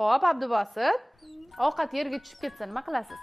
ho'p Abdubosit, ovqat yerga tushib ketsa nima qilasiz?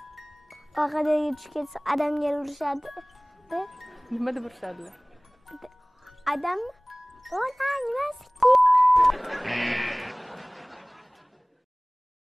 Ovqat yerga tushib ketsa odamga urishadi. Nima deb urishadilar? Adam,